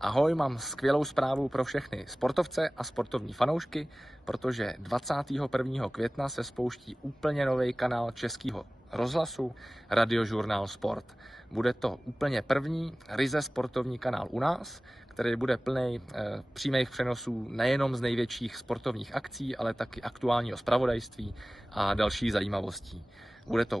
Ahoj, mám skvělou zprávu pro všechny sportovce a sportovní fanoušky, protože 21. května se spouští úplně nový kanál českého rozhlasu Radiožurnál Sport. Bude to úplně první ryze sportovní kanál u nás, který bude plný e, eh, přímých přenosů nejenom z největších sportovních akcí, ale taky aktuálního spravodajství a dalších zajímavostí. Bude to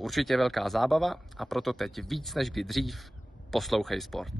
určitě velká zábava a proto teď víc než kdy dřív poslouchej sport.